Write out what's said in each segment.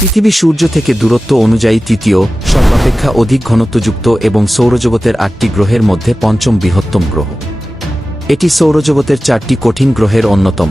পৃথিবী সূর্য থেকে দূরত্ব অনুযায়ী তৃতীয়, সর্বাপেক্ষা অধিক ঘনত্বযুক্ত এবং সৌরজগতের আটটি গ্রহের মধ্যে পঞ্চম বৃহত্তম গ্রহ। এটি সৌরজগতের চারটি কঠিন গ্রহের অন্যতম।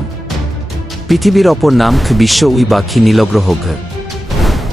পৃথিবীর অপর নাম বিশ্ব উই বা খি নীলগ্রহ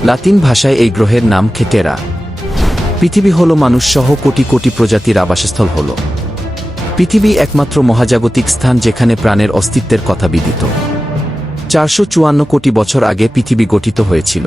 লাতিন ভাষায় এই গ্রহের নাম খেটেরা পৃথিবী হল মানুষসহ কোটি কোটি প্রজাতির আবাসস্থল হল। পৃথিবী একমাত্র মহাজাগতিক স্থান যেখানে প্রাণের অস্তিত্বের কথা বিদিত। চারশো চুয়ান্ন কোটি বছর আগে পৃথিবী গঠিত হয়েছিল।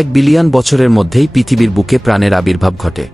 এক বিলিয়ন বছরের মধ্যেই পৃথিবীর বুকে প্রাণের আবির্ভাব ঘটে।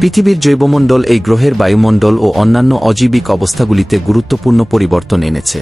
পৃথিবীর জৈবমণ্ডল এই গ্রহের বায়ুমণ্ডল ও অন্যান্য অজীবিক অবস্থাগুলিতে গুরুত্বপূর্ণ পরিবর্তন এনেছে।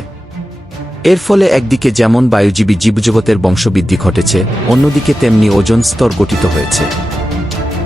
এর ফলে একদিকে যেমন বায়ুজীবী জীবজগতের বংশবৃদ্ধি ঘটেছে, অন্যদিকে তেমনি ওজন স্তর গঠিত হয়েছে।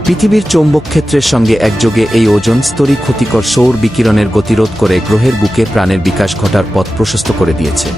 পৃথিবীর চৌম্বক ক্ষেত্রের সঙ্গে একযোগে এই ওজন স্তরই ক্ষতিকর সৌর বিকিরণের গতিরোধ করে গ্রহের বুকে প্রাণের বিকাশ ঘটার পথ প্রশস্ত করে দিয়েছে।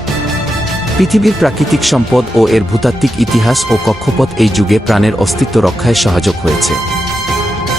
পৃথিবীর প্রাকৃতিক সম্পদ ও এর ভূতাত্ত্বিক ইতিহাস ও কক্ষপথ এই যুগে প্রাণের অস্তিত্ব রক্ষায় সহায়ক হয়েছে।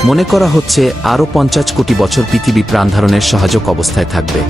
মনে করা হচ্ছে আরও পঞ্চাশ কোটি বছর পৃথিবী প্রাণধারণের সহায়ক অবস্থায় থাকবে।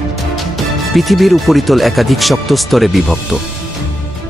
পৃথিবীর উপরিতল একাধিক শক্ত স্তরে বিভক্ত।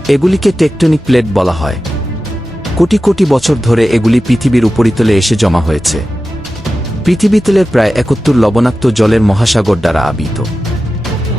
এগুলিকে টেকটনিক প্লেট বলা হয়। কোটি কোটি বছর ধরে এগুলি পৃথিবীর উপরিতলে এসে জমা হয়েছে। পৃথিবীতলের প্রায় একত্তর লবণাক্ত জলের মহাসাগর দ্বারা আবিত।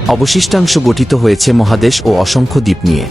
অবশিষ্টাংশ গঠিত হয়েছে মহাদেশ ও অসংখ্য দ্বীপ নিয়ে।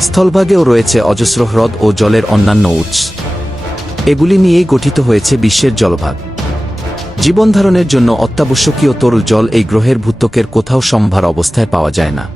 স্থলভাগেও রয়েছে অজস্র হ্রদ ও জলের অন্যান্য উৎস। এগুলি নিয়েই গঠিত হয়েছে বিশ্বের জলভাগ। জীবনধারণের জন্য অত্যাবশ্যকীয় তরল জল এই গ্রহের ভূত্বকের কোথাও সম্ভার অবস্থায় পাওয়া যায় না।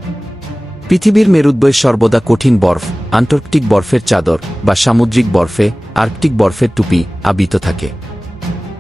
পৃথিবীর মেরুদ্বয় সর্বদা কঠিন বরফ, আন্টার্কটিক বরফের চাদর বা সামুদ্রিক বরফে, আর্কটিক বরফের টুপি আবৃত থাকে।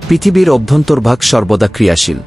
পৃথিবীর অভ্যন্তরভাগ সর্বদা ক্রিয়াশীল।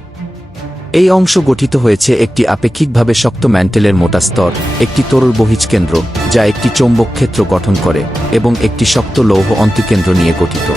এই অংশ গঠিত হয়েছে একটি আপেক্ষিকভাবে শক্ত ম্যান্টেলের মোটা স্তর, একটি তরল বহিষ্কেন্দ্র যা একটি চৌম্বক ক্ষেত্র গঠন করে এবং একটি শক্ত লৌহ অন্তিকেন্দ্র নিয়ে গঠিত।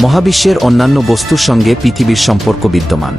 মহাবিশ্বের অন্যান্য বস্তুর সঙ্গে পৃথিবীর সম্পর্ক বিদ্যমান।